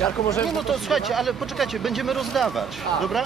Jarku, może... Nie no to słuchajcie, ale poczekajcie, będziemy rozdawać, dobra?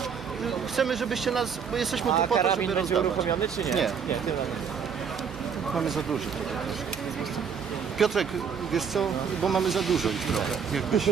Chcemy, żebyście nas, bo jesteśmy tu A po to, żeby będzie rozdawać. uruchomiony, czy nie? Nie. Nie, tym razem. Mamy za dużo. Piotrek, wiesz co, bo mamy za dużo ich trochę. Jakbyś...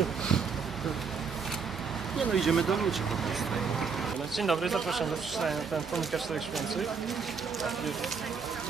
Nie no, idziemy do ludzi po prostu. Dzień dobry, zapraszam do przeczytania na ten pomnika Czterech Święcych.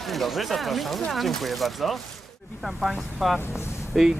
Dzień dobry, zapraszam. Dziękuję bardzo. Witam Państwa.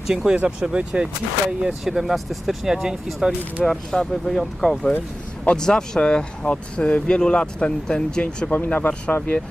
Dziękuję za przybycie. Dzisiaj jest 17 stycznia, dzień w historii Warszawy wyjątkowy. Od zawsze, od y, wielu lat ten, ten dzień przypomina Warszawie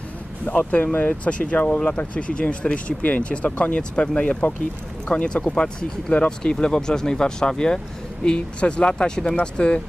o tym, y, co się działo w latach 39-45. Jest to koniec pewnej epoki, koniec okupacji hitlerowskiej w lewobrzeżnej Warszawie i przez lata 17 y,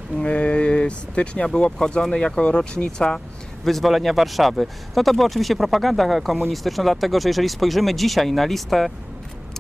stycznia był obchodzony jako rocznica wyzwolenia Warszawy. No to była oczywiście propaganda komunistyczna, dlatego że jeżeli spojrzymy dzisiaj na listę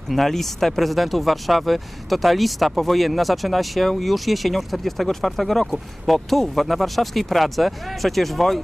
na listę prezydentów Warszawy, to ta lista powojenna zaczyna się już jesienią 1944 roku, bo tu na warszawskiej Pradze przecież woj...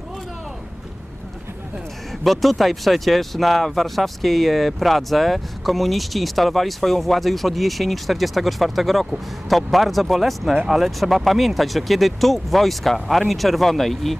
Bo tutaj przecież na warszawskiej e, Pradze komuniści instalowali swoją władzę już od jesieni 1944 roku. To bardzo bolesne, ale trzeba pamiętać, że kiedy tu wojska Armii Czerwonej i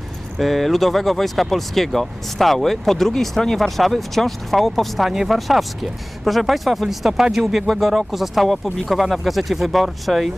Ludowego Wojska Polskiego stały, po drugiej stronie Warszawy wciąż trwało powstanie warszawskie. Proszę Państwa, w listopadzie ubiegłego roku została opublikowana w Gazecie Wyborczej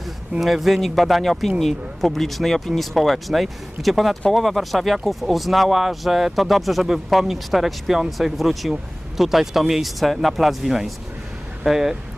wynik badania opinii publicznej, opinii społecznej, gdzie ponad połowa warszawiaków uznała, że to dobrze, żeby pomnik czterech śpiących wrócił tutaj w to miejsce na Plac Wileński.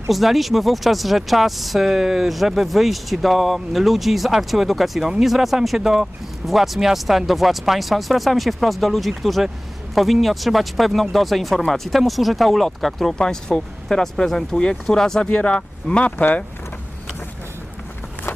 Uznaliśmy wówczas, że czas, e, żeby wyjść do ludzi z akcją edukacyjną. Nie zwracamy się do władz miasta, do władz państwa, zwracamy się wprost do ludzi, którzy powinni otrzymać pewną dozę informacji. Temu służy ta ulotka, którą Państwu teraz prezentuję, która zawiera mapę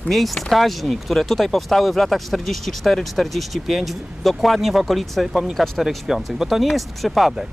miejsc kaźni, które tutaj powstały w latach 44-45, w- dokładnie w okolicy pomnika Czterech Śpiących. Bo to nie jest przypadek,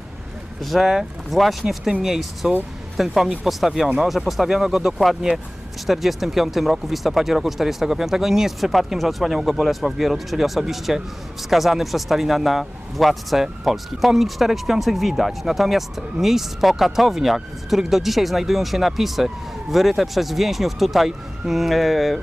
że właśnie w tym miejscu ten pomnik postawiono, że postawiono go dokładnie w 45 roku, w listopadzie roku 45 i nie jest przypadkiem, że odsłaniał go Bolesław Bierut, czyli osobiście wskazany przez Stalina na władcę Polski. Pomnik Czterech Śpiących widać, natomiast miejsc po katowniach, w których do dzisiaj znajdują się napisy wyryte przez więźniów tutaj mm, e,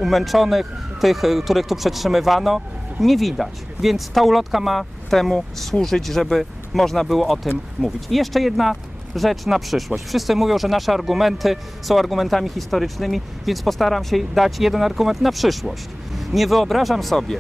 umęczonych, tych, e, których tu przetrzymywano, nie widać. Więc ta ulotka ma temu służyć, żeby można było o tym mówić. I jeszcze jedna rzecz na przyszłość. Wszyscy mówią, że nasze argumenty są argumentami historycznymi, więc postaram się dać jeden argument na przyszłość. Nie wyobrażam sobie,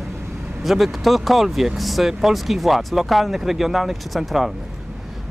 żeby ktokolwiek z polskich władz, lokalnych, regionalnych czy centralnych,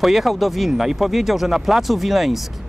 pojechał do Wilna i powiedział, że na placu Wileńskim,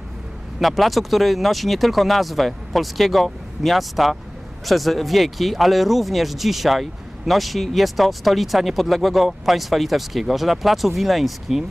na placu, który nosi nie tylko nazwę polskiego miasta przez wieki, ale również dzisiaj nosi, jest to stolica niepodległego państwa litewskiego, że na placu Wileńskim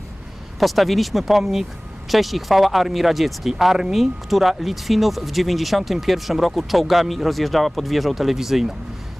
postawiliśmy pomnik cześć i chwała Armii Radzieckiej. Armii, która Litwinów w 1991 roku czołgami rozjeżdżała pod wieżą telewizyjną.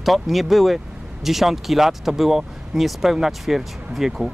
To nie były dziesiątki lat, to było niespełna ćwierć wieku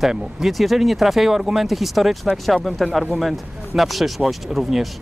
temu. Więc jeżeli nie trafiają argumenty historyczne, chciałbym ten argument na przyszłość również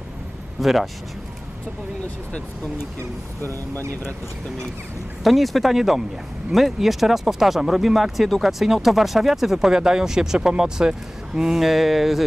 wyrazić. Co powinno się stać z pomnikiem, który ma nie wracać w to? To nie jest pytanie do mnie. My, jeszcze raz powtarzam, robimy akcję edukacyjną, to warszawiacy wypowiadają się przy pomocy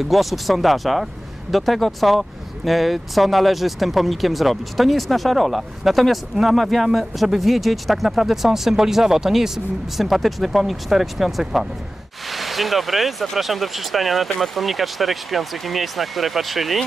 głosów w sondażach do tego, co, e, co należy z tym pomnikiem zrobić. To nie jest nasza rola. Natomiast namawiamy, żeby wiedzieć tak naprawdę, co on symbolizował. To nie jest sympatyczny pomnik czterech śpiących panów. Dzień dobry, zapraszam do przeczytania na temat pomnika Czterech Śpiących i miejsc, na które patrzyli.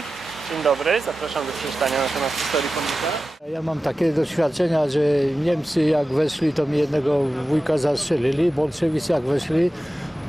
Dzień dobry, zapraszam do przeczytania na temat historii pomnika. Ja mam takie doświadczenia, że Niemcy jak weszli, to mi jednego wujka zastrzelili, bolszewicy jak weszli,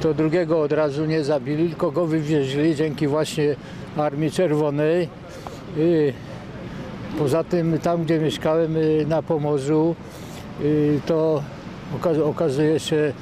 to drugiego od razu nie zabili, tylko go wywieźli dzięki właśnie Armii Czerwonej. I poza tym tam, gdzie mieszkałem y, na Pomorzu, y, to okazuje się,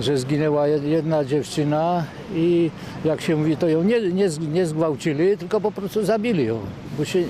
że zginęła jed- jedna dziewczyna i jak się mówi, to ją nie, nie, nie zgwałcili, tylko po prostu zabili ją, bo się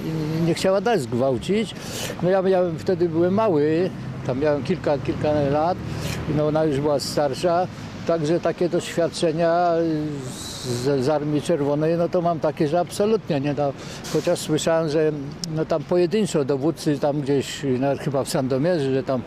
nie chciała dać zgwałcić. No ja, ja wtedy byłem mały, tam miałem kilka, kilka lat, no ona już była starsza, Także takie doświadczenia z, z Armii Czerwonej, no to mam takie, że absolutnie nie da. Chociaż słyszałem, że no tam pojedynczo dowódcy tam gdzieś, nawet chyba w Sandomierzu, że tam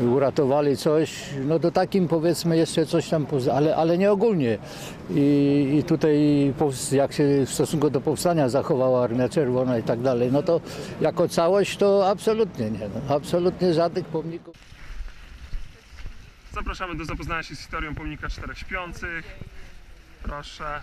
uratowali coś, no to takim powiedzmy jeszcze coś tam, ale, ale nie ogólnie. I, I tutaj jak się w stosunku do powstania zachowała Armia Czerwona i tak dalej, no to jako całość to absolutnie nie. No, absolutnie żadnych pomników. Zapraszamy do zapoznania się z historią pomnika Czterech Śpiących. Proszę.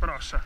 Proszę.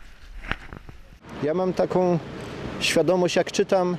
Ja mam taką świadomość, jak czytam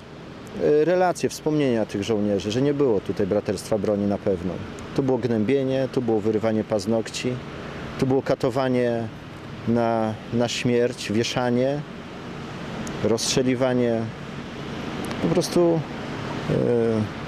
e, relacje, wspomnienia tych żołnierzy, że nie było tutaj braterstwa broni na pewno. Tu było gnębienie, tu było wyrywanie paznokci, tu było katowanie na, na śmierć, wieszanie, rozstrzeliwanie. Po prostu e,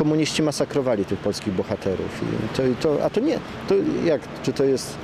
komuniści masakrowali tych polskich bohaterów. To, to, a to nie, to jak, czy to jest,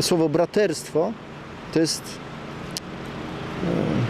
słowo braterstwo to jest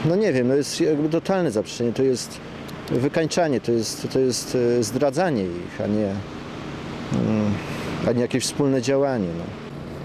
no nie wiem, to jest jakby totalne zaprzeczenie, to jest wykańczanie, to jest, to jest e, zdradzanie ich, a nie, mm, a nie jakieś wspólne działanie. No.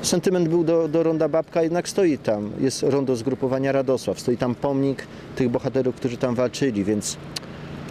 Sentyment był do, do Ronda Babka, jednak stoi tam, jest rondo zgrupowania Radosław, stoi tam pomnik tych bohaterów, którzy tam walczyli, więc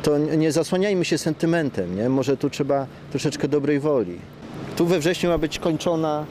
to nie zasłaniajmy się sentymentem, nie? może tu trzeba troszeczkę dobrej woli. Tu we wrześniu ma być kończona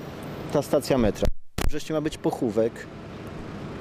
ta stacja metra, we wrześniu ma być pochówek,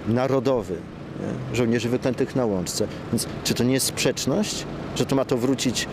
narodowy nie? żołnierzy wyklętych na łączce. Więc czy to nie jest sprzeczność, że to ma to wrócić,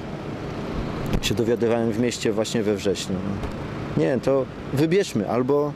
się dowiadywałem w mieście właśnie we wrześniu. no. Nie, to wybierzmy albo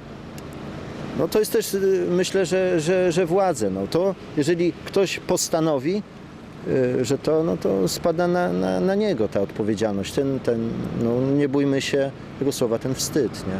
no to jest też y, myślę, że, że, że władze. No to jeżeli ktoś postanowi, że to, no to spada na, na, na niego ta odpowiedzialność. Ten, ten, no nie bójmy się tego słowa, ten wstyd, nie?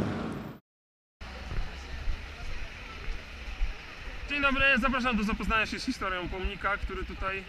Dzień dobry, zapraszam do zapoznania się z historią pomnika, który tutaj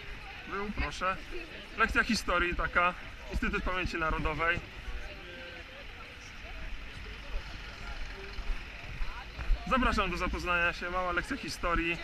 był, proszę. Lekcja historii taka, Instytut Pamięci Narodowej. Zapraszam do zapoznania się, mała lekcja historii.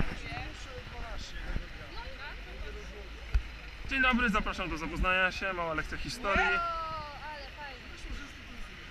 Dzień dobry, zapraszam do zapoznania się, mała lekcja historii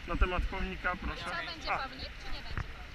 na temat pomnika, proszę. A,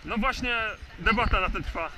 no właśnie, debata na ten trwa.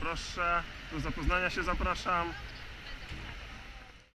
Proszę, do zapoznania się zapraszam.